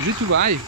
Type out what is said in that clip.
Je tu vai?